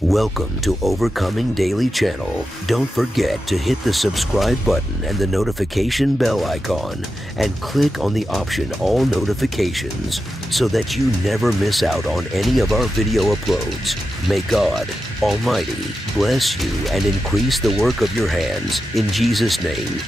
Welcome to Overcoming Daily Channel. Don't forget to hit the subscribe button and the notification bell icon and click on the option All Notifications so that you never miss out on any of our video uploads. May God Almighty bless you and increase the work of your hands in Jesus' name.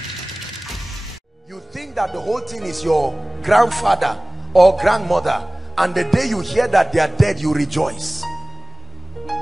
You think that the whole thing is your grandfather or grandmother and the day you hear that they are dead you rejoice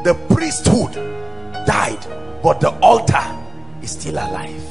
the priesthood died but the altar is still alive.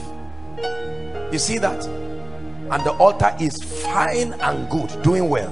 You see that? And the altar is fine and good doing well.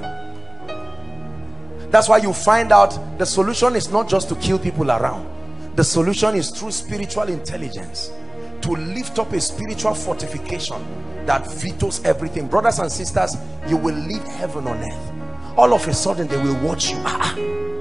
That's why you find out the solution is not just to kill people around. The solution is through spiritual intelligence to lift up a spiritual fortification that vetoes everything. Brothers and sisters you will leave heaven on earth. All of a sudden they will watch you. Ah, ah.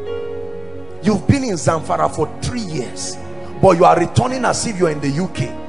You've been in Zamfara for three years but you are returning as if you're in the UK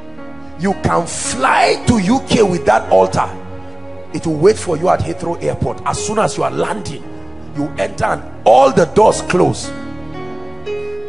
you can fly to UK with that altar. It will wait for you at Heathrow airport. As soon as you are landing you enter and all the doors close.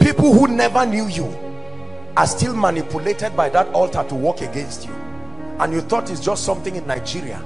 People who never knew you are still manipulated by that altar to work against you. And you thought it's just something in Nigeria.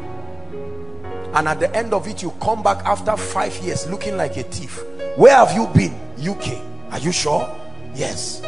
And at the end of it you come back after five years looking like a thief. Where have you been? UK are you sure? Yes.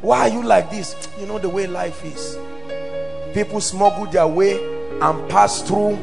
Why are you like this? You know the way life is. People smuggle their way and pass through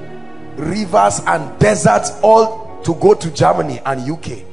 rivers and deserts all to go to Germany and UK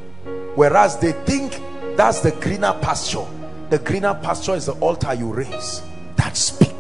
whereas they think that's the greener pasture. The greener pasture is the altar you raise. That speak.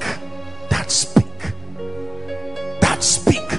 That speak. That speak.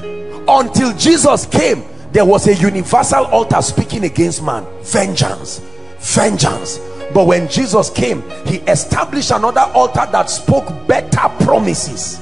Until Jesus came there was a universal altar speaking against man. Vengeance vengeance. But when Jesus came he established another altar that spoke better promises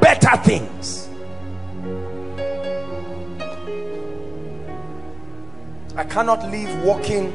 better things. I cannot live walking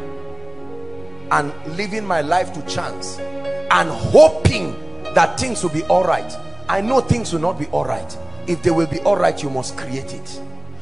and living my life to chance and hoping that things will be all right I know things will not be all right if they will be all right you must create it.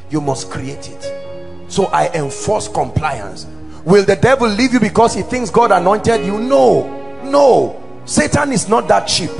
You must create it. So I enforce compliance will the devil leave you because he thinks God anointed you? No. No. Satan is not that cheap.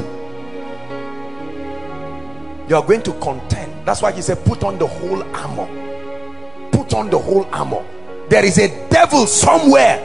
You are going to contend. That's why he said put on the whole armor. Put on the whole armor. There is a devil somewhere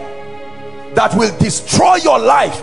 that will destroy your life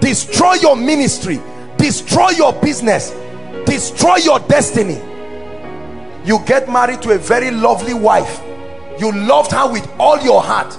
destroy your ministry destroy your business destroy your destiny. You get married to a very lovely wife. You loved her with all your heart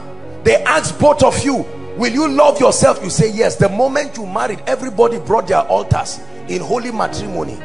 they asked both of you will you love yourself? You say yes. The moment you married everybody brought their altars in holy matrimony.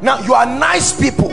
Now you are nice people.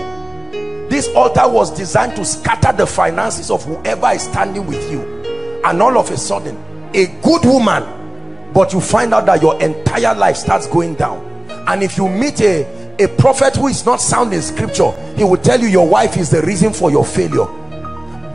This altar was designed to scatter the finances of whoever is standing with you. And all of a sudden a good woman but you find out that your entire life starts going down. And if you meet a a prophet who is not sound in scripture he will tell you your wife is the reason for your failure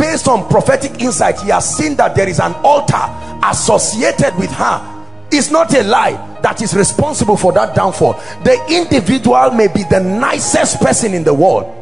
based on prophetic insight he has seen that there is an altar associated with her. It's not a lie that is responsible for that downfall. The individual may be the nicest person in the world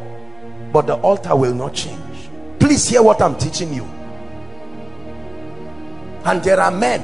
but the altar will not change. Please hear what i'm teaching you. And there are men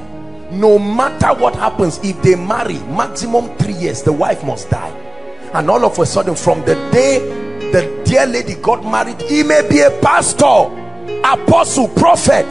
no matter what happens if they marry maximum three years the wife must die. And all of a sudden from the day the dear lady got married he may be a pastor apostle prophet.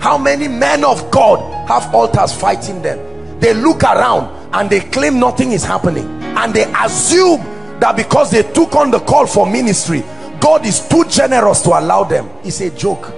How many men of god have altars fighting them? They look around and they claim nothing is happening. And they assume that because they took on the call for ministry god is too generous to allow them. It's a joke.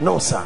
No sir.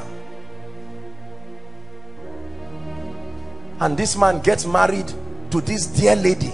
And this man gets married to this dear lady.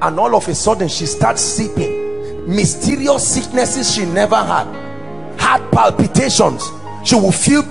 And all of a sudden she starts sleeping mysterious sicknesses she never had heart palpitations. She will feel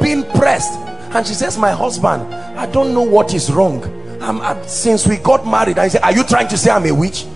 being pressed. And she says my husband i don't know what is wrong. I'm, I'm, since we got married i say are you trying to say i'm a witch?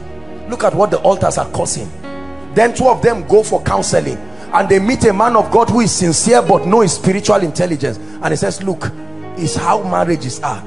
Look at what the altars are causing. Then two of them go for counseling and they meet a man of god who is sincere but no spiritual intelligence. And he says look is how marriages are.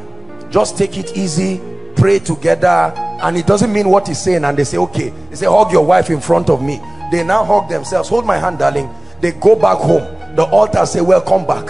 Just take it easy pray together. And it doesn't mean what he's saying and they say okay. They say hug your wife in front of me. They now hug themselves. Hold my hand darling they go back home. The altar say welcome back.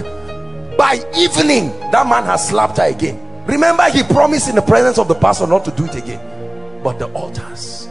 By evening that man has slapped her again. Remember he promised in the presence of the pastor not to do it again. But the altars.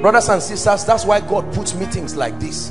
Brothers and sisters that's why God puts meetings like this.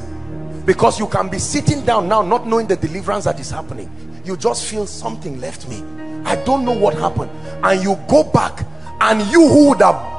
Because you can be sitting down now not knowing the deliverance that is happening. You just feel something left me. I don't know what happened. And you go back and you who would have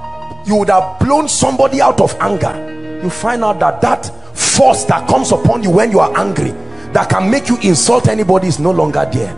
you would have blown somebody out of anger. You find out that that force that comes upon you when you are angry that can make you insult anybody is no longer there.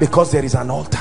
Because there is an altar.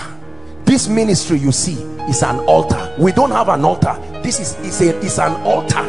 This ministry you see is an altar. We don't have an altar. This is is a is an altar.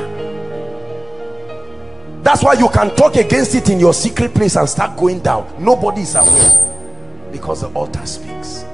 That's why you can talk against it in your secret place and start going down. Nobody is aware. Because the altar speaks.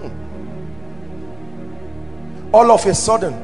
Hmm. all of a sudden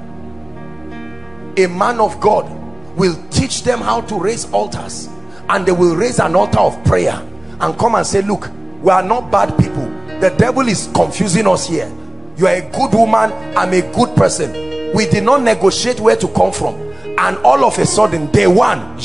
a man of God will teach them how to raise altars and they will raise an altar of prayer and come and say look we are not bad people. The devil is confusing us here. You are a good woman i'm a good person. We did not negotiate where to come from. And all of a sudden day one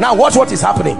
now watch what is happening.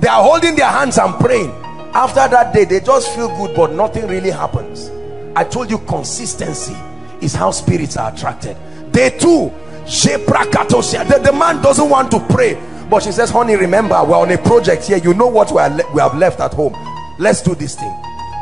They are holding their hands and praying. After that day they just feel good but nothing really happens. I told you consistency is how spirits are attracted day two the, the man doesn't want to pray but she says honey remember we're on a project here. You know what we, are we have left at home. Let's do this thing.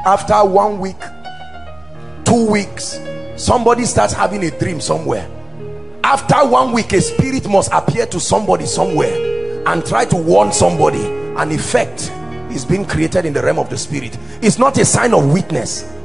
After one week two weeks somebody starts having a dream somewhere. After one week a spirit must appear to somebody somewhere and try to warn somebody. An effect is being created in the realm of the spirit. It's not a sign of weakness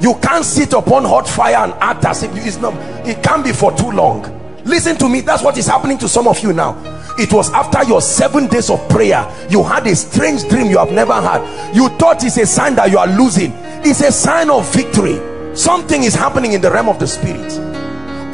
you can't sit upon hot fire and act as if it's not it can't be for too long. Listen to me that's what is happening to some of you now. It was after your seven days of prayer you had a strange dream you have never had. You thought it's a sign that you are losing. It's a sign of victory. Something is happening in the realm of the spirit.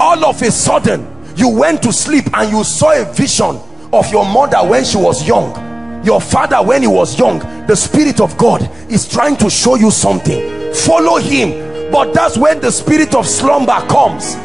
All of a sudden you went to sleep and you saw a vision of your mother when she was young. Your father when he was young the spirit of god is trying to show you something follow him. But that's when the spirit of slumber comes.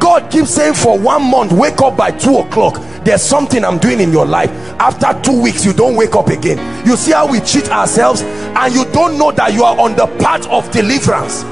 God keeps saying for one month wake up by two o'clock. There's something I'm doing in your life. After two weeks you don't wake up again. You see how we cheat ourselves? And you don't know that you are on the path of deliverance.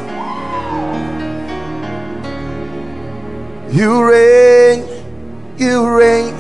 You reign you reign.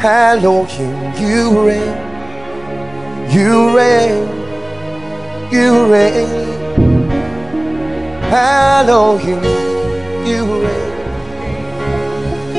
Elohim you reign. You reign you reign Elohim you reign.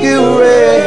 You reign.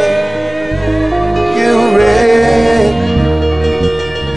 You reign.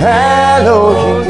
Elohim.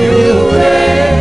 You reign.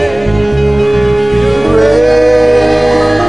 You reign.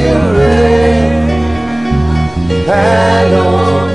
You reign. Elohim.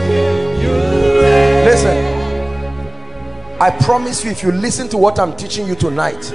You reign. Listen. I promise you if you listen to what I'm teaching you tonight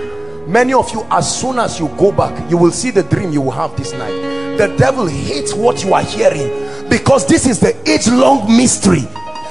many of you as soon as you go back you will see the dream you will have this night. The devil hates what you are hearing because this is the age-long mystery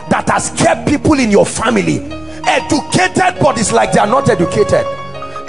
that has kept people in your family. Educated but it's like they are not educated.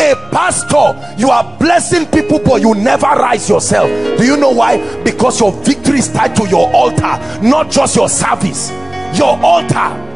A pastor you are blessing people but you never rise yourself. Do you know why? Because your victory is tied to your altar not just your service. Your altar.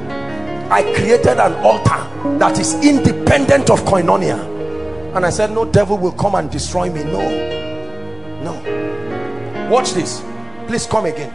I created an altar that is independent of koinonia and i said no devil will come and destroy me. No. No. Watch this. Please come again.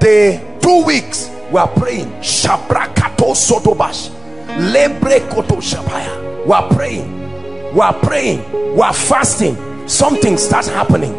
The two weeks we are praying. Shabrakato sotobash. Lebrekoto shabaya. We are praying. We are praying. We are fasting. Something starts happening.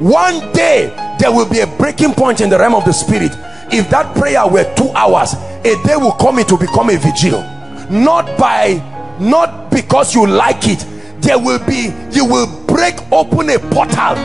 One day there will be a breaking point in the realm of the spirit. If that prayer were two hours a day will come it will become a vigil. Not by not because you like it. There will be you will break open a portal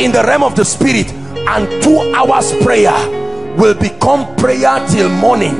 in the realm of the spirit and two hours prayer will become prayer till morning.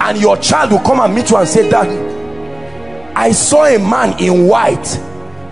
And your child will come and meet you and say daddy i saw a man in white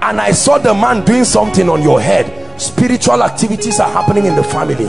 and i saw the man doing something on your head. Spiritual activities are happening in the family.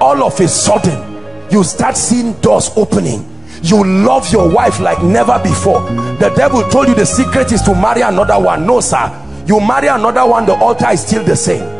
All of a sudden you start seeing doors opening you love your wife like never before. The devil told you the secret is to marry another one. No sir. You marry another one the altar is still the same.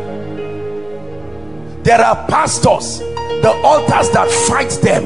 There are pastors the altars that fight them.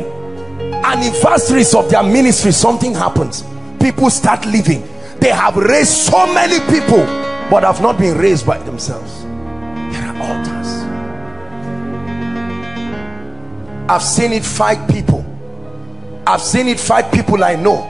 Anniversaries of their ministry something happens. People start living. They have raised so many people but have not been raised by themselves. There are altars. I've seen it fight people I've seen it fight people I know.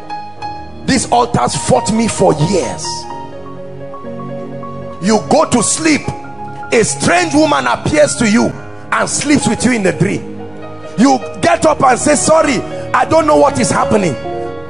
These altars fought me for years. You go to sleep a strange woman appears to you and sleeps with you in the dream. You get up and say sorry I don't know what is happening.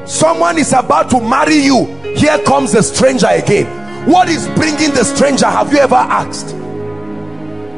Someone is about to marry you. Here comes the stranger again. What is bringing the stranger? Have you ever asked?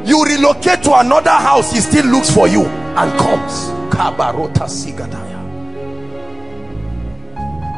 You relocate to another house he still looks for you and comes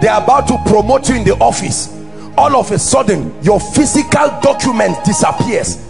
they're about to promote you in the office. All of a sudden your physical document disappears.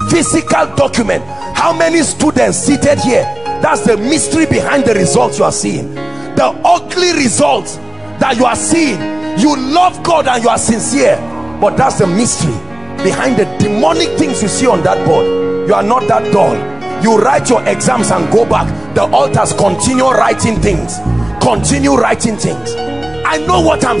Physical document. How many students seated here? That's the mystery behind the results you are seeing. The ugly results that you are seeing. You love God and you are sincere but that's the mystery behind the demonic things you see on that board. You are not that dull. You write your exams and go back. The altars continue writing things. Continue writing things I know what I'm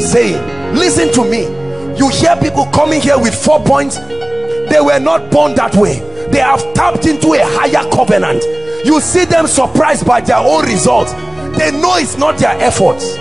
saying. Listen to me. You hear people coming here with four points? They were not born that way. They have tapped into a higher covenant. You see them surprised by their own results. They know it's not their efforts.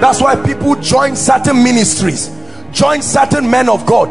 That's why people join certain ministries join certain men of God.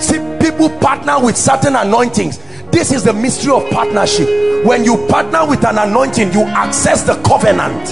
See people partner with certain anointings this is the mystery of partnership. When you partner with an anointing you access the covenant.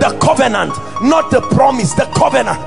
The covenant not the promise the covenant.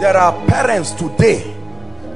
There are parents today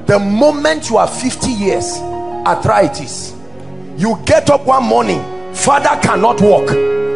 the moment you are 50 years arthritis. You get up one morning father cannot walk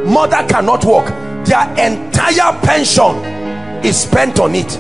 mother cannot walk their entire pension is spent on it.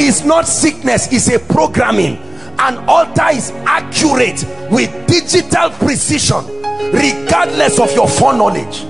It's not sickness it's a programming. An altar is accurate with digital precision. Regardless of your foreknowledge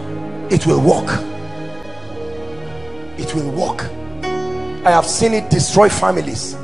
it will work. It will work. I have seen it destroy families.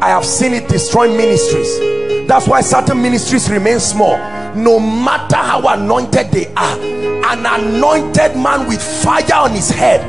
I have seen it destroy ministries. That's why certain ministries remain small no matter how anointed they are an anointed man with fire on his head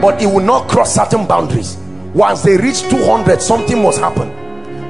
but he will not cross certain boundaries. Once they reach 200 something must happen.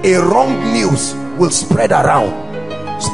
A wrong news will spread around.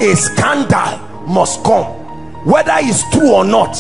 A scandal must come. Whether it's true or not.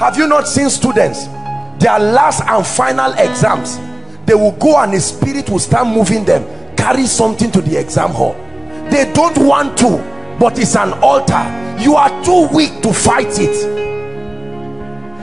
Have you not seen students? Their last and final exams they will go and the spirit will start moving them carry something to the exam hall. They don't want to but it's an altar. You are too weak to fight it.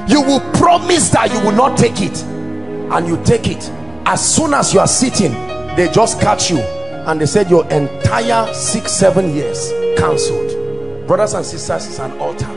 You will promise that you will not take it. And you take it. As soon as you are sitting they just catch you. And they said your entire six seven years cancelled. Brothers and sisters it's an altar.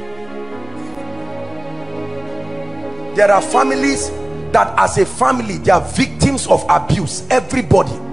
There are families that as a family they are victims of abuse. Everybody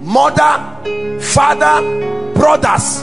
mother father brothers.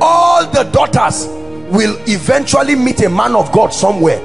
All the daughters will eventually meet a man of God somewhere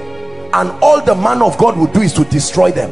and all the man of God will do is to destroy them.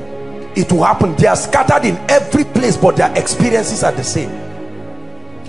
It will happen. They are scattered in every place but their experiences are the same.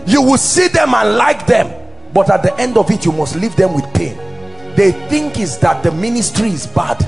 You will see them and like them but at the end of it you must leave them with pain. They think is that the ministry is bad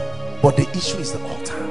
but the issue is the altar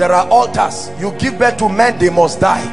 there are altars. You give birth to men they must die.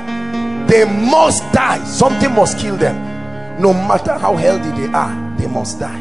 They must die. Something must kill them. No matter how healthy they are they must die.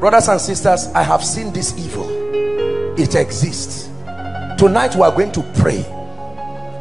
Brothers and sisters i have seen this evil. It exists. Tonight we are going to pray.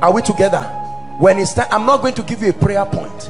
Are we together? When it's time i'm not going to give you a prayer point.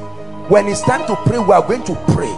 When it's time to pray we are going to pray.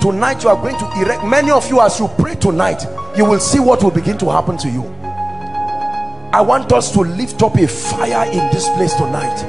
Tonight you are going to erect. Many of you as you pray tonight you will see what will begin to happen to you i want us to lift up a fire in this place tonight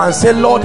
and say lord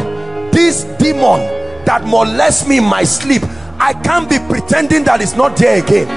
this demon that molests me in my sleep i can't be pretending that it's not there again.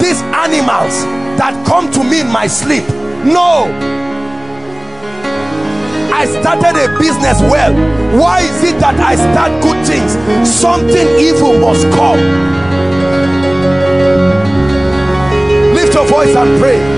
These animals that come to me in my sleep no. I started a business well. Why is it that I start good things? Something evil must come. Lift your voice and pray.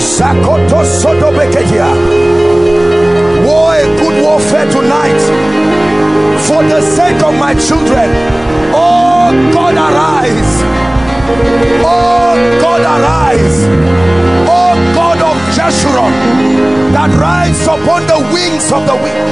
Zakoto sodobeketia. War a good warfare tonight for the sake of my children. Oh God, arise. Oh God, arise. Oh God of Jeshurun that rides upon the wings of the wind.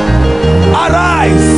Arise.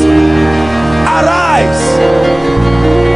Arise.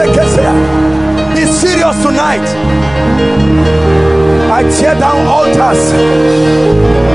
Be serious tonight. I tear down altars.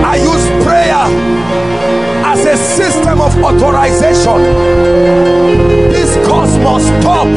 I use prayer as a system of authorization. This cause must stop.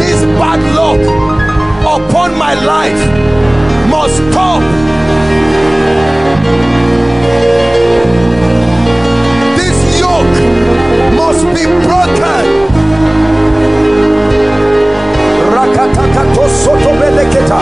This bad luck upon my life must stop. This yoke must be broken. Rakatakato soto beleketa.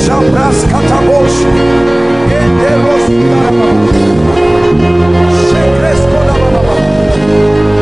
Shambras katabosh. Enderos. Shekres kodababa.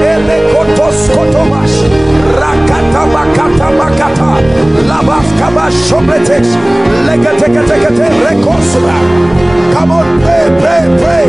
Elekotos kotobash. Rakata bakata bakata. Labas kabash shobretex. Legeteketekete rekosura. Come on, pray, pray, pray.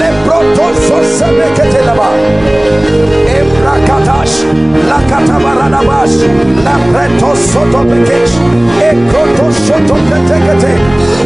Lebrotos sosebekete laba. Embrakatash. Lakata baradabash. Lapretos sotobekesh. Ekrotos sotobetekete.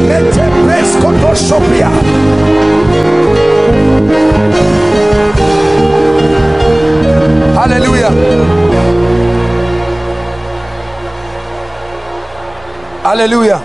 Mete preskotos sopria. Hallelujah. Hallelujah.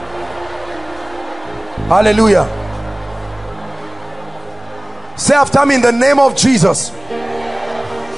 Hallelujah. Say after me in the name of Jesus.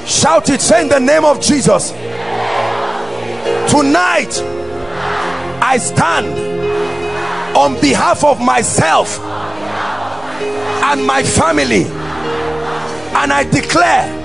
Shout it. Say in the name of Jesus. Tonight, I stand on behalf of myself and my family, and I declare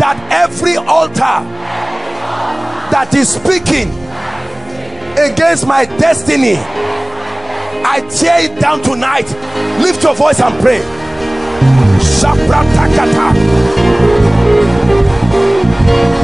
that every altar that is speaking against my destiny I tear it down tonight. Lift your voice and pray. Shapratakata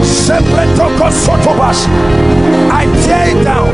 Shepretoko Sotobash I tear it down.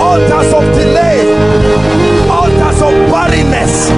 Altars of delay. Altars of barrenness.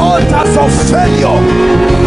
Altars of failure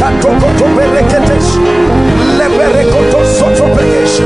rakatokoto bereketesh leberekoto sotopekesh.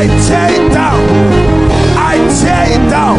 I tear it down. I tear it down.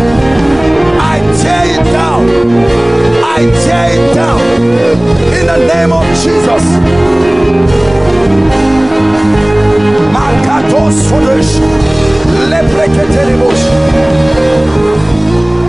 I tear it down. I tear it down. In the name of Jesus.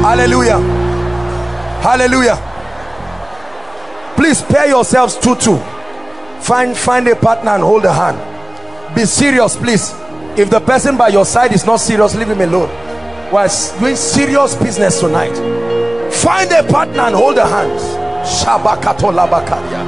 Hallelujah. Hallelujah. Please pair yourselves two two. Find find a partner and hold a hand. Be serious, please. If the person by your side is not serious, leave him alone. We're doing serious business tonight. Find a partner and hold the hands. Shabakato labakaria.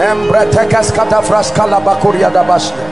Embretekas katafraska labakuria dabashia.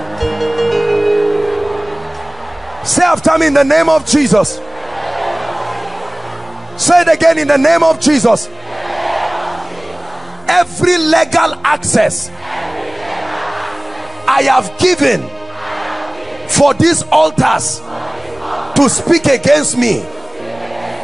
Say after me in the name of Jesus. Say it again in the name of Jesus. Every legal access I have given for these altars to speak against me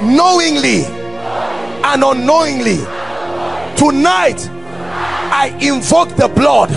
knowingly and unknowingly. Tonight I invoke the blood.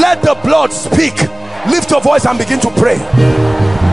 Let the blood speak. Lift your voice and begin to pray.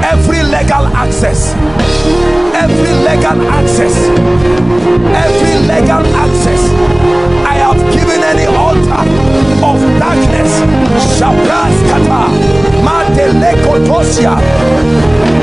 Every legal access every legal access every legal access i have given any altar of darkness. Shabraskata matelekotosia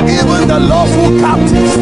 even the lawful captives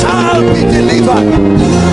shall be delivered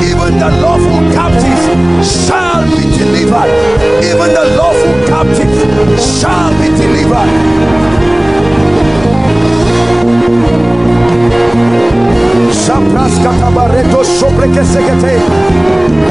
even the lawful captives shall be delivered even the lawful captives shall be delivered.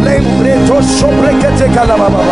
Lembreto kalababa.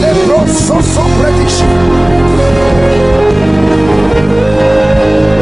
Lebroso sobretish.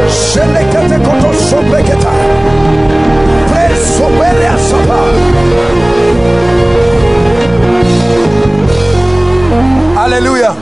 Shelekete koto sobreketa. Preso beria sapa. Hallelujah.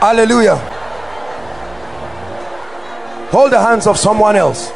Hallelujah. Hold the hands of someone else.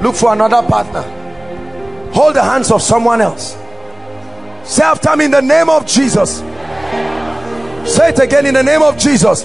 Look for another partner. Hold the hands of someone else. Say after me in the name of Jesus. Say it again in the name of Jesus.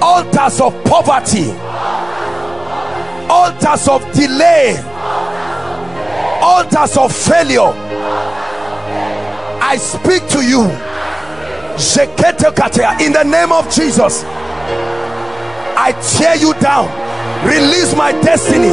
Altars of poverty, altars of delay, altars of failure. I speak to you in the name of Jesus I tear you down. Release my destiny.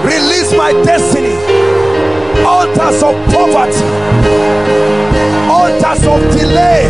Release my destiny. Altars of poverty. Altars of delay.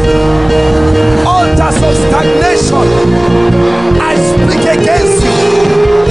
Altars of stagnation. I speak against you.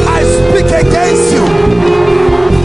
I speak against you.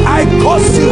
I curse you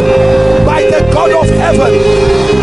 by the God of heaven.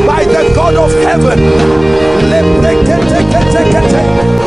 By the God of heaven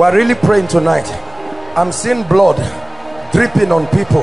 we're really praying tonight. I'm seeing blood dripping on people.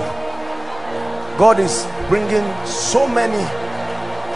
God is bringing so many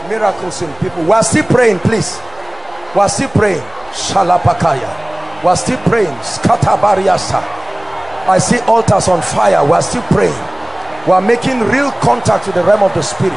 miracles in people. We're still praying please. We're still praying. Shalapakaya. We're still praying. Skatabariasa i see altars on fire. We're still praying. We're making real contact with the realm of the spirit.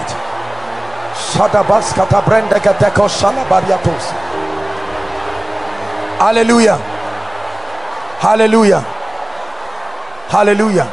Hallelujah Hallelujah. Hallelujah.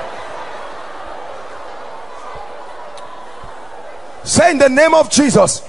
Say in the name of Jesus.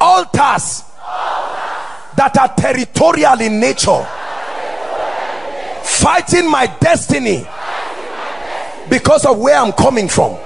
Altars that are territorial in nature, fighting my destiny because of where I'm coming from.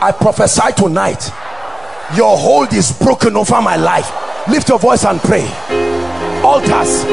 I prophesy tonight, your hold is broken over my life. Lift your voice and pray altars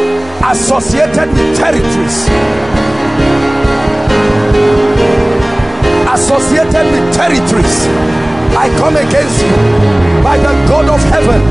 associated with territories. Associated with territories. I come against you by the God of heaven.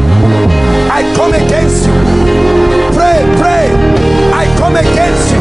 I come against you. Pray pray. I come against you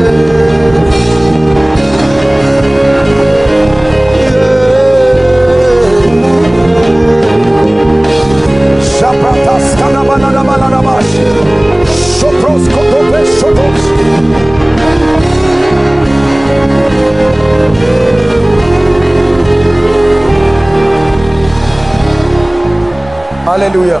Hallelujah.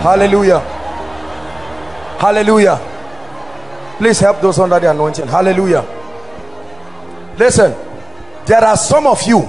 Hallelujah. Hallelujah. Please help those under the anointing. Hallelujah. Listen, there are some of you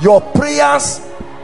your prayers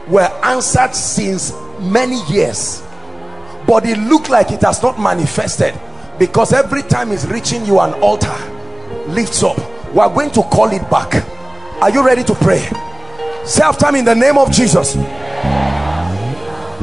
were answered since many years but it looked like it has not manifested because every time it's reaching you an altar lifts up we are going to call it back are you ready to pray say after me in the name of jesus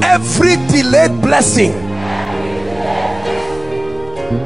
every delayed blessing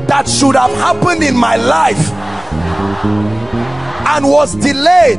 that should have happened in my life and was delayed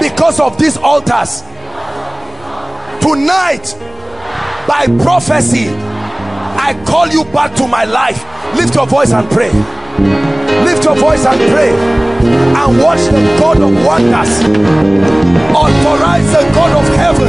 because of these altars. Tonight by prophecy I call you back to my life. Lift your voice and pray. Lift your voice and pray and watch the God of wonders. Authorize the God of heaven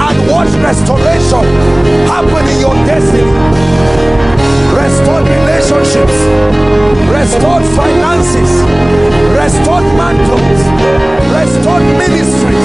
and watch restoration happen in your destiny. Restored relationships, restored finances, restored mantles, restored ministries.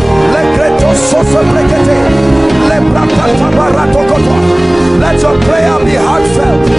Let your prayer be heartfelt.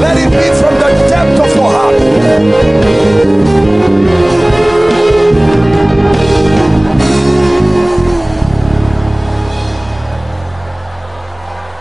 Let it be from the depth of your heart.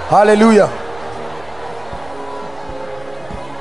Hallelujah.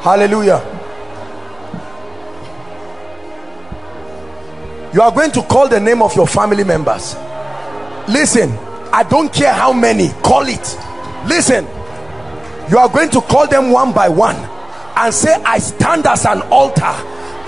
Hallelujah. you are going to call the name of your family members listen i don't care how many call it. Listen you are going to call them one by one and say i stand as an altar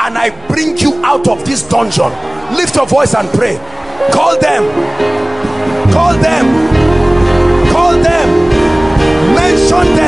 and i bring you out of this dungeon. Lift your voice and pray. Call them. Call them. Call them. Mention them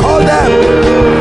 Call them.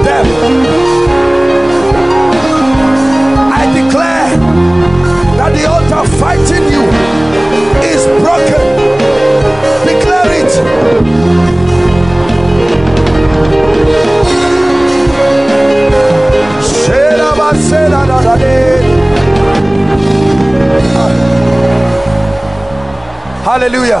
Hallelujah.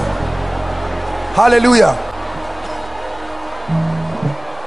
Hallelujah.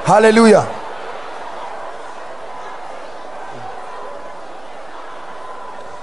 Hallelujah.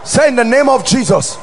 Say in the name of Jesus.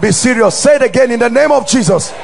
Be serious. Say it again in the name of Jesus.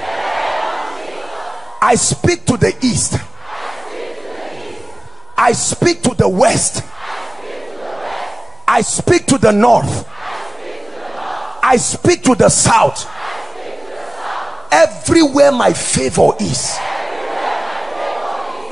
I speak to the east. I speak to the west. I speak to the north. I speak to the south. Everywhere my favor is.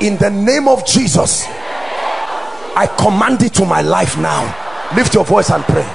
In the name of Jesus I command it to my life now. Lift your voice and pray.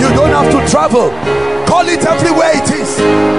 You don't have to travel. Call it everywhere it is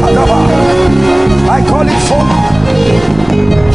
I call it forth.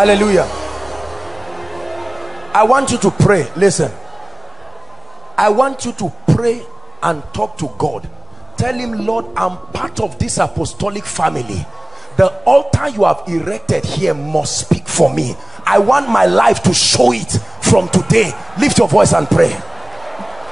Hallelujah. I want you to pray. Listen. I want you to pray and talk to God. Tell him, Lord, I'm part of this apostolic family. The altar you have erected here must speak for me. I want my life to show it from today. Lift your voice and pray.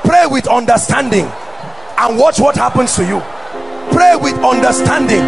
Pray with understanding and watch what happens to you. Pray with understanding.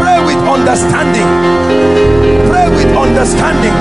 Pray with understanding. Understanding.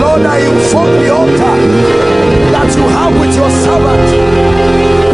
Lord, I inform the altar that you have with your servant.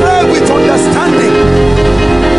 Pray with understanding.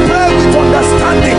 Pray with understanding.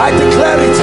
I declare it.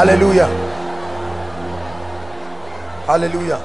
Hallelujah. Hallelujah.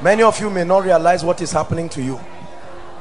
Many of you may not realize what is happening to you.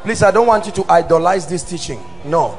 Please, I don't want you to idolize this teaching. No,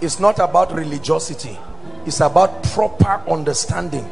it's not about religiosity. It's about proper understanding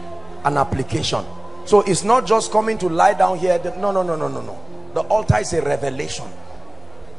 and application. So it's not just coming to lie down here. No, no, no, no, no, no. The altar is a revelation.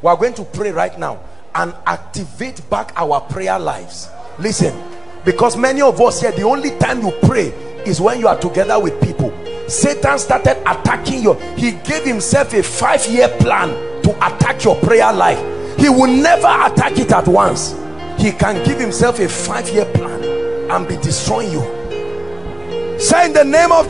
We are going to pray right now and activate back our prayer lives. Listen, because many of us here the only time you pray is when you are together with people. Satan started attacking you he gave himself a five-year plan to attack your prayer life. He will never attack it at once. He can give himself a five-year plan and be destroying you. Say in the name of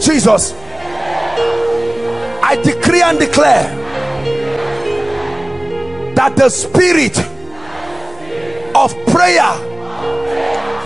jesus i decree and declare that the spirit of prayer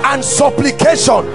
and supplication.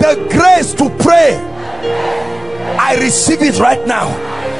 The grace to pray. I receive it right now.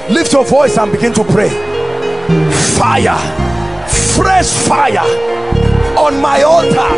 Lift your voice and begin to pray. Fire. Fresh fire. On my altar.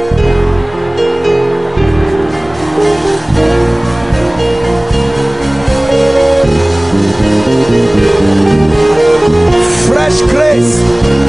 Fresh grace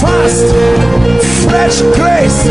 fast fresh grace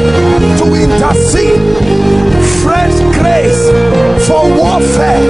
to intercede fresh grace for warfare.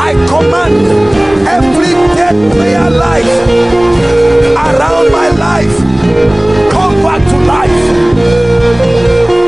I command every dead prayer life around my life come back to life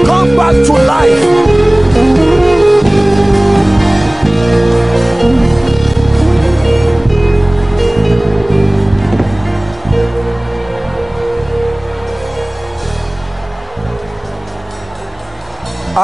come back to life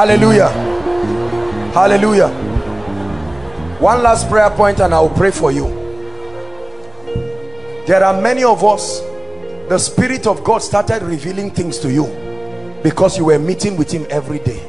hallelujah. Hallelujah. One last prayer point and i will pray for you. There are many of us the spirit of god started revealing things to you because you were meeting with him every day.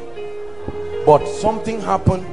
But something happened.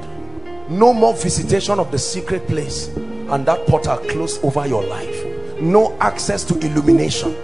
No more visitation of the secret place and that portal closed over your life. No access to illumination.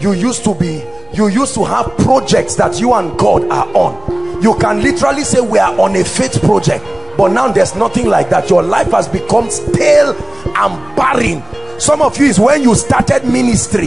You used to be you used to have projects that you and god are on you can literally say we are on a faith project but now there's nothing like that. Your life has become stale and barren. Some of you is when you started ministry.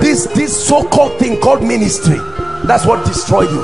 This this so-called thing called ministry that's what destroyed you.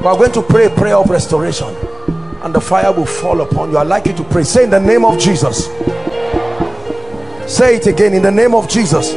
We are going to pray a prayer of restoration and the fire will fall upon you. I'd like you to pray. Say in the name of jesus. Say it again in the name of jesus.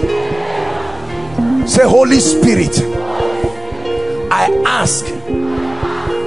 Say holy spirit i ask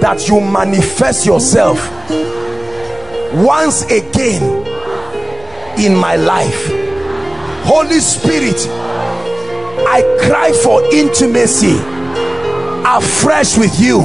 that you manifest yourself once again in my life. Holy spirit i cry for intimacy afresh with you.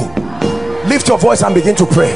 Lift your voice and begin to pray.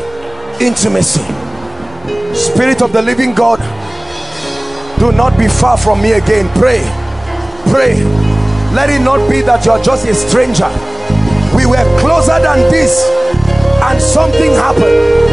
Intimacy. Spirit of the living god do not be far from me again. Pray. Pray. Let it not be that you're just a stranger. We were closer than this and something happened.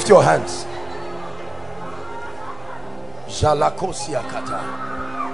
Lift your hands.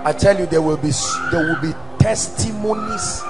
I tell you there will be there will be testimonies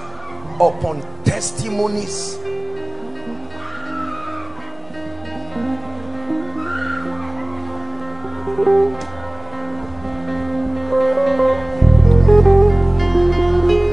upon testimonies.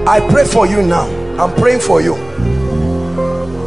I pray for you now. I'm praying for you.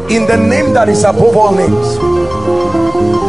In the name that is above all names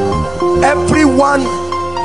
everyone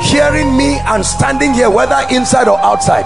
hearing me and standing here whether inside or outside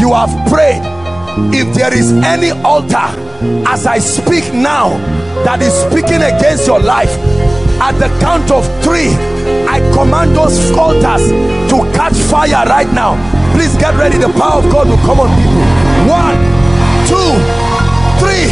you have prayed. If there is any altar as I speak now that is speaking against your life at the count of three I command those altars to catch fire right now. Please get ready. The power of God will come on people. One two three.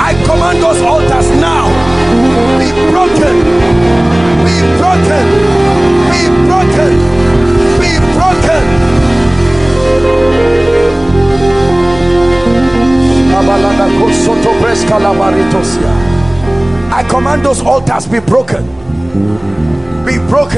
I command those altars now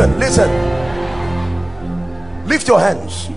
broken listen. Lift your hands.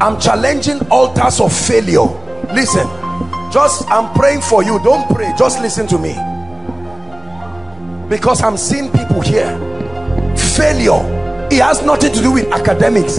I'm challenging altars of failure. Listen. Just I'm praying for you. Don't pray. Just listen to me. Because I'm seeing people here. Failure it has nothing to do with academics.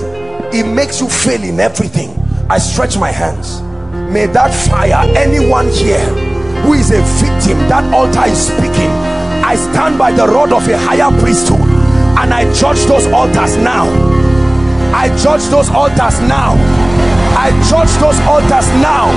It makes you fail in everything. I stretch my hands. May that fire anyone here who is a victim that altar is speaking I stand by the rod of a higher priesthood and I judge those altars now. I judge those altars now. I judge those altars now.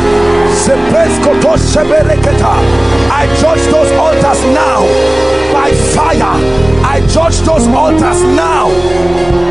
I judge those altars now. By fire I judge those altars now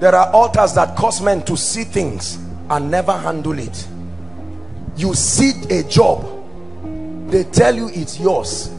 there are altars that cause men to see things and never handle it. You see a job they tell you it's yours.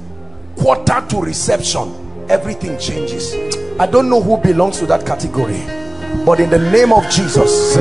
Quarter to reception everything changes. I don't know who belongs to that category but in the name of Jesus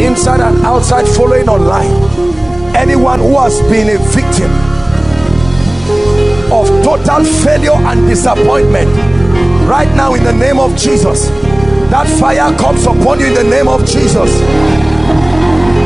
inside and outside following online anyone who has been a victim total failure and disappointment. Right now in the name of Jesus that fire comes upon you in the name of Jesus.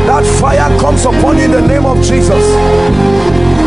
That fire comes upon you in the name of Jesus.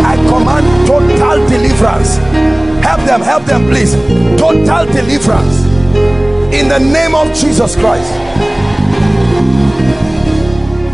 I command total deliverance. Help them help them please. Total deliverance. In the name of Jesus Christ.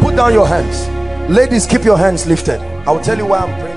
Put down your hands. Ladies keep your hands lifted. I'll tell you why I'm praying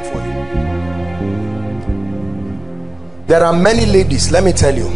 there are many ladies let me tell you.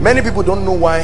Many people don't know why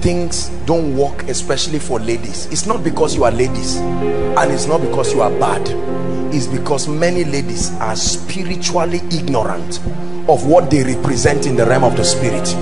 things don't work especially for ladies. It's not because you are ladies and it's not because you are bad. It's because many ladies are spiritually ignorant of what they represent in the realm of the spirit.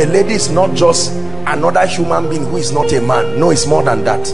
A lady is not just another human being who is not a man. No it's more than that.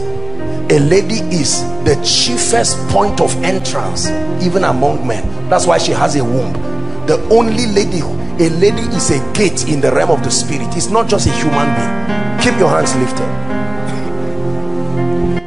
A lady is the chiefest point of entrance even among men. That's why she has a womb the only lady a lady is a gate in the realm of the spirit. It's not just a human being. Keep your hands lifted.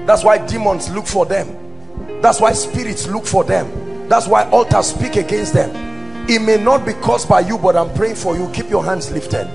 That's why demons look for them. That's why spirits look for them. That's why altars speak against them. It may not be caused by you but i'm praying for you. Keep your hands lifted.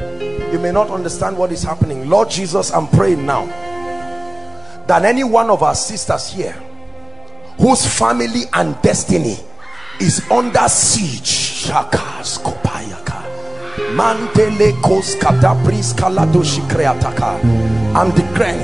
You may not understand what is happening. Lord jesus i'm praying now that any one of our sisters here whose family and destiny is under siege I'm declaring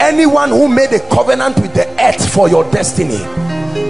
anyone who made a covenant with the earth for your destiny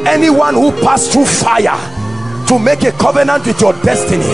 anyone who passed through fire to make a covenant with your destiny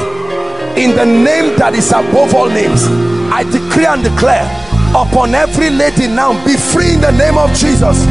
in the name that is above all names I decree and declare upon every lady now be free in the name of jesus.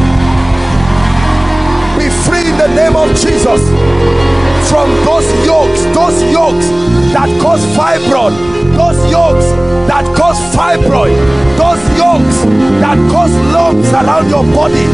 Be free in the name of jesus from those yokes those yokes that cause fibroid those yokes that cause fibroid those yokes that cause lumps around your body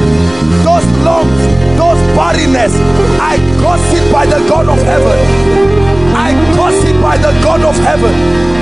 those lumps those barrenness. I cause it by the god of heaven. I cause it by the god of heaven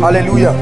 hallelujah.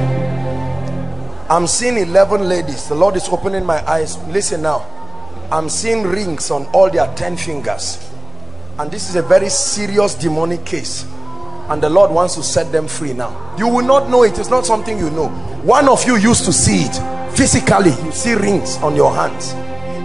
I'm seeing 11 ladies. The lord is opening my eyes. Listen now. I'm seeing rings on all their 10 fingers. And this is a very serious demonic case. And the lord wants to set them free now. You will not know it. It's not something you know. One of you used to see it. Physically you see rings on your hands.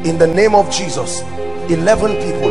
In the name of jesus 11 people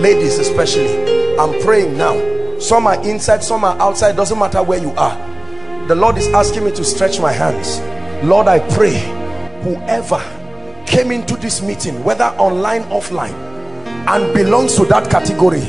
ladies especially i'm praying now. Some are inside some are outside doesn't matter where you are the Lord is asking me to stretch my hands. Lord I pray whoever came into this meeting whether online offline and belongs to that category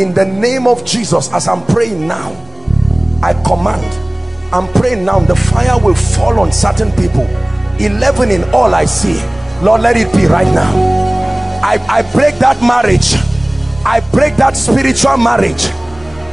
in the name of Jesus as I'm praying now I command I'm praying now the fire will fall on certain people. 11 in all I see. Lord let it be right now. I, I break that marriage. I break that spiritual marriage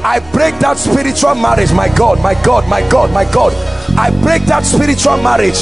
I break that spiritual marriage. My God my God my God my God. I break that spiritual marriage.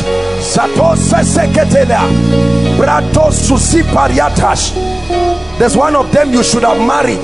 There's one of them you should have married.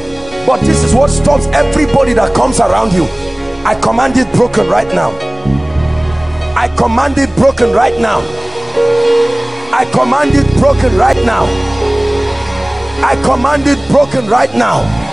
But this is what stops everybody that comes around you. I command it broken right now. I command it broken right now. I command it broken right now. I command it broken right now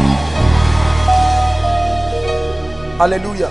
hallelujah.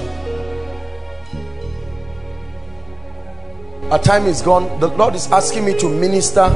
Our time is gone. The lord is asking me to minister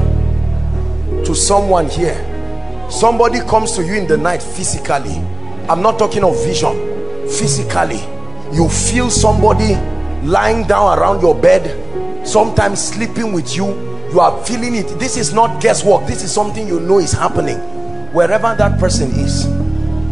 to someone here. Somebody comes to you in the night physically. I'm not talking of vision. Physically you feel somebody lying down around your bed sometimes sleeping with you. You are feeling it. This is not guesswork. This is something you know is happening. Wherever that person is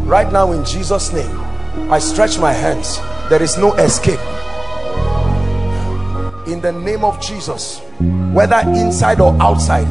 right now in jesus name I stretch my hands. There is no escape. In the name of Jesus whether inside or outside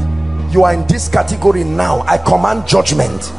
you are in this category now. I command judgment.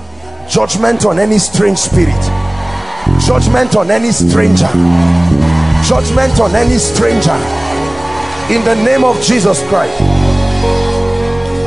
Judgment on any strange spirit. Judgment on any stranger. Judgment on any stranger. In the name of Jesus Christ.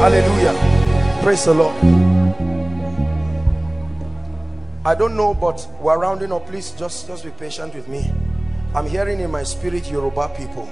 Hallelujah. Praise the Lord I don't know, but we're rounding up. Please just, just be patient with me. I'm hearing in my spirit Yoruba people.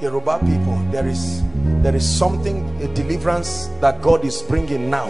Yoruba people, there is there is something, a deliverance that God is bringing now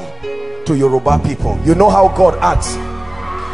to Yoruba people. You know how God acts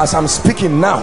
as I'm speaking now.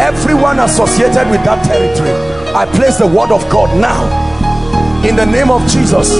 Everyone associated with that territory, I place the word of God now. In the name of Jesus,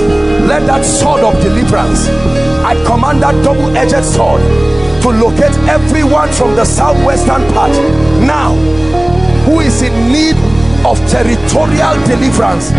let that sword of deliverance, I command that double-edged sword to locate everyone from the southwestern part. Now who is in need of territorial deliverance?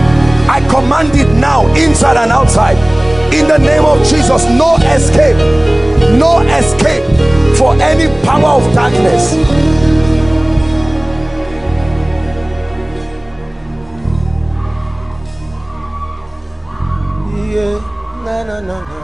I command it now inside and outside. In the name of jesus no escape no escape for any power of darkness. Yeah. Na na yeah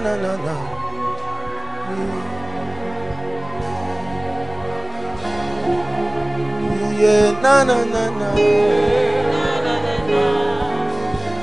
na na na na. Yeah, na na na na.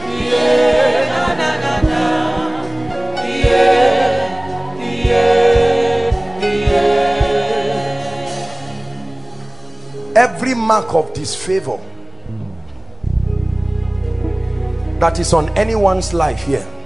Yeah, na na na na. Yeah, yeah, yeah. Every mark of disfavor that is on anyone's life here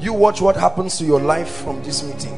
you watch what happens to your life from this meeting.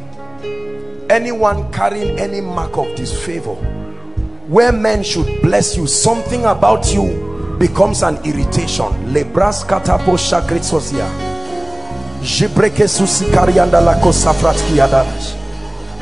Anyone carrying any mark of disfavor, where men should bless you, something about you becomes an irritation. Lebras katapo shakritsosia.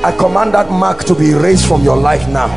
I command that mark to be raised from your life now.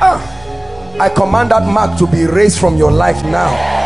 Ah, I command that mark to be raised from your life now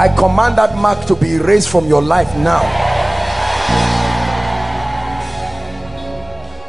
I command that mark to be erased from your life now.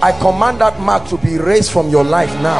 I command that mark to be erased from your life now.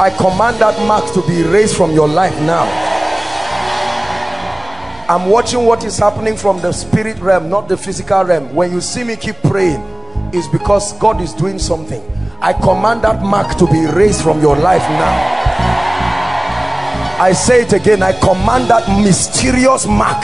I command that mark to be erased from your life now. I'm watching what is happening from the spirit realm not the physical realm. When you see me keep praying it's because God is doing something. I command that mark to be erased from your life now I say it again I command that mysterious mark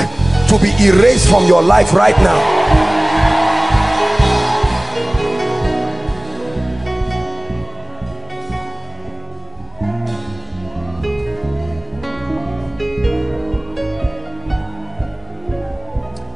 to be erased from your life right now.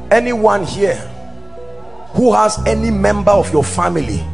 Anyone here who has any member of your family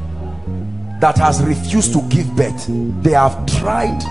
that has refused to give birth they have tried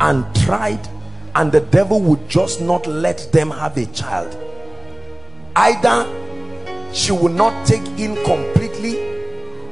and tried and the devil would just not let them have a child. Either she would not take in completely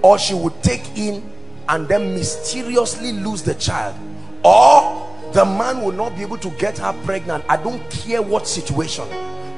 or she would take in and then mysteriously lose the child. Or the man will not be able to get her pregnant. I don't care what situation.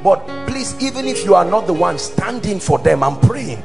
But please even if you are not the one standing for them. I'm praying.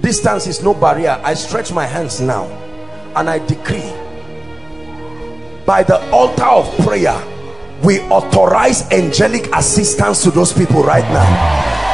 Distance is no barrier. I stretch my hands now. And I decree by the altar of prayer we authorize angelic assistance to those people right now.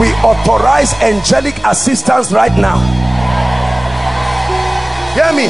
We authorize angelic assistance right now. Hear me?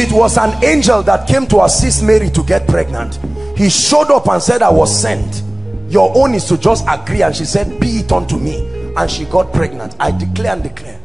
It was an angel that came to assist Mary to get pregnant. He showed up and said I was sent. Your own is to just agree. And she said be it unto me. And she got pregnant. I declare and declare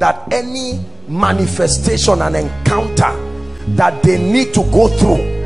that any manifestation and encounter that they need to go through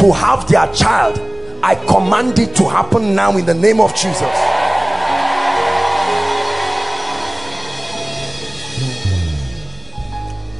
to have their child I command it to happen now in the name of Jesus.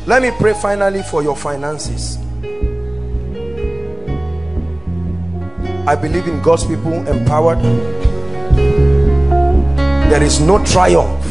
Let me pray finally for your finances. I believe in God's people empowered. There is no triumph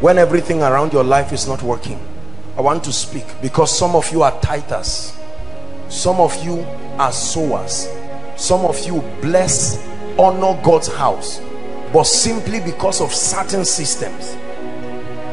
when everything around your life is not working. I want to speak because some of you are tithers some of you are sowers. Some of you bless honor God's house but simply because of certain systems.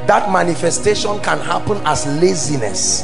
That manifestation can happen as laziness.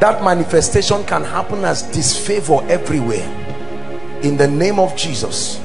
That manifestation can happen as disfavor everywhere. In the name of Jesus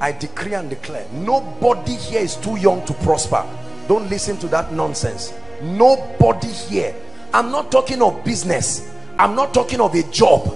I decree and declare nobody here is too young to prosper. Don't listen to that nonsense. Nobody here. I'm not talking of business i'm not talking of a job.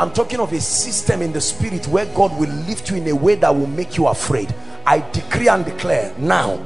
I'm talking of a system in the spirit where god will lift you in a way that will make you afraid. I decree and declare now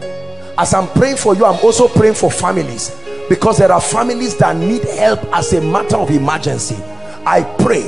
as i'm praying for you i'm also praying for families because there are families that need help as a matter of emergency. I pray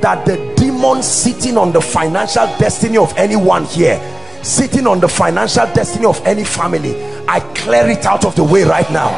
that the demon sitting on the financial destiny of anyone here sitting on the financial destiny of any family I clear it out of the way right now.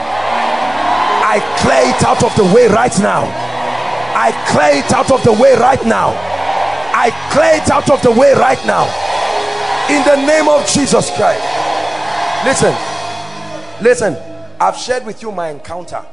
I clear it out of the way right now I clear it out of the way right now. I clear it out of the way right now. In the name of Jesus Christ. Listen. Listen. I've shared with you my encounter.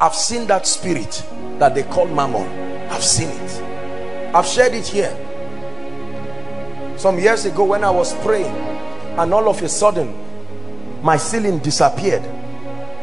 I've seen that spirit that they call mammon. I've seen it. I've shared it here. Some years ago when I was praying and all of a sudden my ceiling disappeared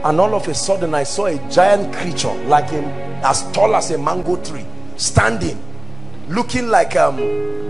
and all of a sudden I saw a giant creature like him as tall as a mango tree standing looking like um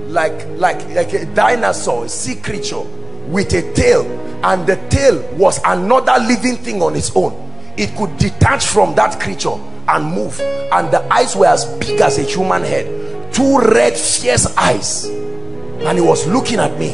like like like a dinosaur a sea creature with a tail. And the tail was another living thing on its own. It could detach from that creature and move. And the eyes were as big as a human head. Two red fierce eyes. And he was looking at me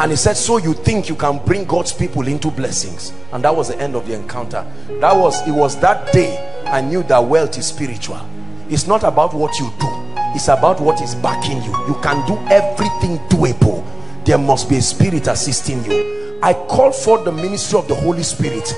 and he said so you think you can bring God's people into blessings? And that was the end of the encounter. That was it was that day I knew that wealth is spiritual. It's not about what you do. It's about what is backing you. You can do everything doable. There must be a spirit assisting you. I call for the ministry of the Holy Spirit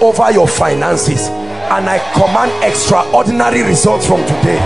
over your finances and I command extraordinary results from today.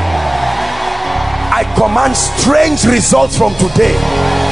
I command strange results from today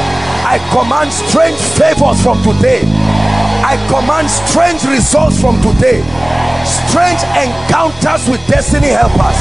I command strange favors from today. I command strange results from today. Strange encounters with destiny helpers.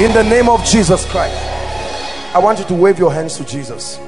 In the name of Jesus Christ I want you to wave your hands to Jesus.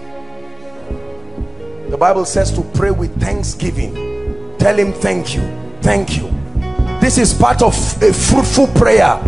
The Bible says to pray with thanksgiving. Tell him thank you. Thank you. This is part of a fruitful prayer.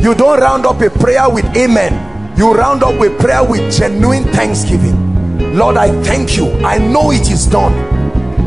You don't round up a prayer with amen. You round up a prayer with genuine thanksgiving Lord I thank you. I know it is done.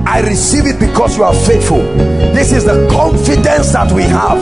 I receive it because you are faithful. This is the confidence that we have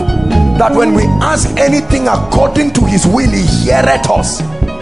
that when we ask anything according to his will he heareth us.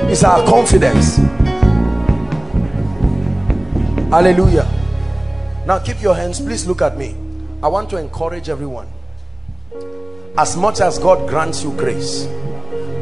It's our confidence. Hallelujah. Now keep your hands. Please look at me. I want to encourage everyone. As much as God grants you grace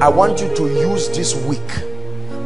I want you to use this week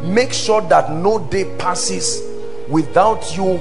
make sure that no day passes without you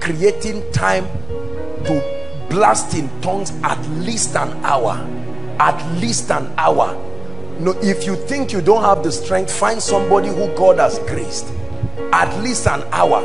creating time to blast in tongues at least an hour. At least an hour. No if you think you don't have the strength find somebody who God has graced. At least an hour.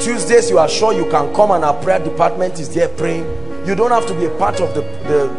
Tuesdays you are sure you can come and our prayer department is there praying. You don't have to be a part of the,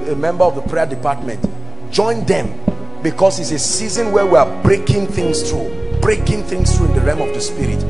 the member of the prayer department. Join them because it's a season where we are breaking things through breaking things through in the realm of the spirit.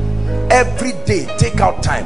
Every day take out time.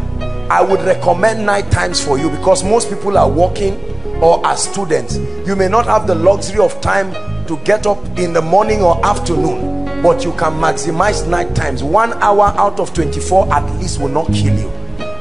I would recommend night times for you because most people are working or are students. You may not have the luxury of time to get up in the morning or afternoon but you can maximize night times. One hour out of 24 at least will not kill you.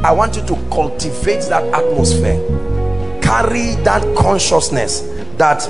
I want you to cultivate that atmosphere. Carry that consciousness that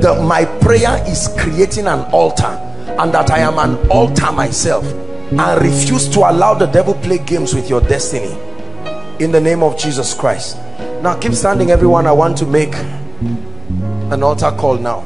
the, my prayer is creating an altar and that i am an altar myself and refuse to allow the devil play games with your destiny in the name of Jesus Christ. Now keep standing everyone. I want to make an altar call now.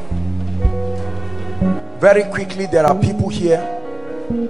Very quickly there are people here.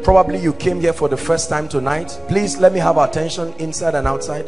Probably you came here for the first time tonight. Please let me have attention inside and outside.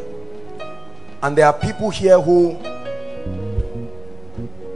And there are people here who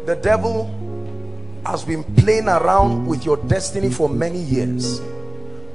the devil has been playing around with your destiny for many years.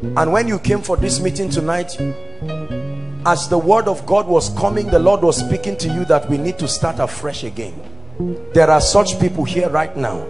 And when you came for this meeting tonight as the word of God was coming the Lord was speaking to you that we need to start afresh again. There are such people here right now.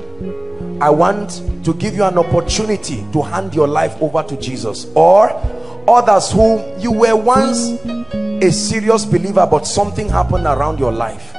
I want to give you an opportunity to hand your life over to Jesus or others who you were once a serious believer but something happened around your life.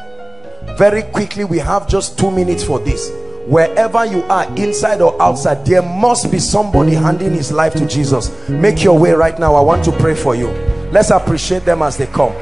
Very quickly we have just two minutes for this wherever you are inside or outside there must be somebody handing his life to Jesus. Make your way right now. I want to pray for you. Let's appreciate them as they come.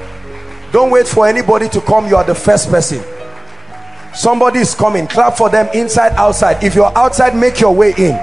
Don't wait for anybody to come. You are the first person. Somebody is coming. Clap for them inside outside. If you're outside make your way in.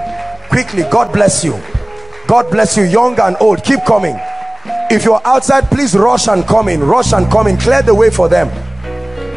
Quickly. God bless you. God bless you young and old. Keep coming. If you're outside please rush and come in. Rush and come in. Clear the way for them.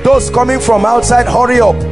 Those coming from outside hurry up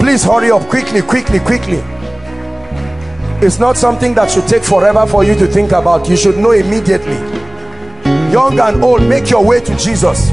please hurry up quickly quickly quickly. It's not something that should take forever for you to think about. You should know immediately. Young and old make your way to jesus.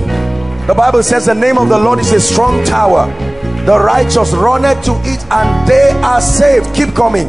The bible says the name of the lord is a strong tower. The righteous runneth to it and they are saved. Keep coming.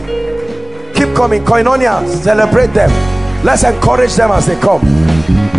Keep coming. Koinonia celebrate them. Let's encourage them as they come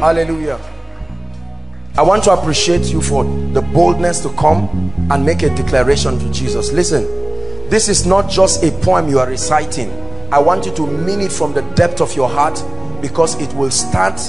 hallelujah. I want to appreciate you for the boldness to come and make a declaration to Jesus. Listen this is not just a poem you are reciting. I want you to mean it from the depth of your heart because it will start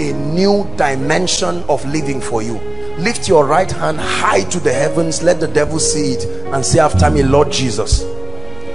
a new dimension of living for you. Lift your right hand high to the heavens. Let the devil see it and say after me Lord Jesus.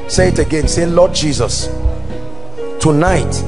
Say it again. Say Lord Jesus tonight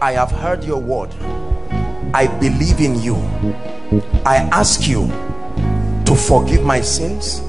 I have heard your word I believe in you. I ask you to forgive my sins.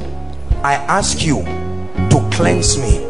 I ask you to cleanse me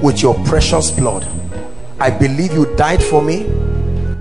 with your precious blood. I believe you died for me.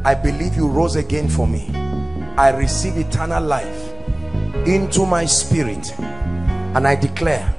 I believe you rose again for me. I receive eternal life into my spirit. And I declare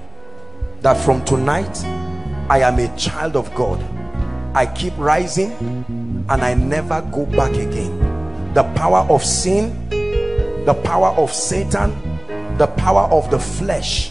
that from tonight I am a child of God. I keep rising and I never go back again the power of sin the power of Satan the power of the flesh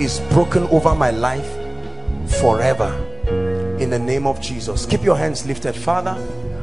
is broken over my life forever. In the name of Jesus. Keep your hands lifted. Father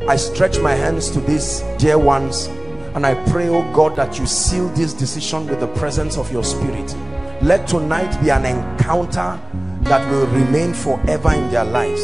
I stretch my hands to these dear ones and I pray oh God that you seal this decision with the presence of your spirit. Let tonight be an encounter that will remain forever in their lives.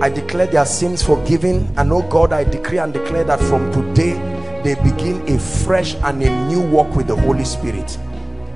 I declare their sins forgiven and oh God I decree and declare that from today they begin a fresh and a new walk with the Holy Spirit.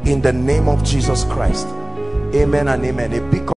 In the name of Jesus Christ. Amen and amen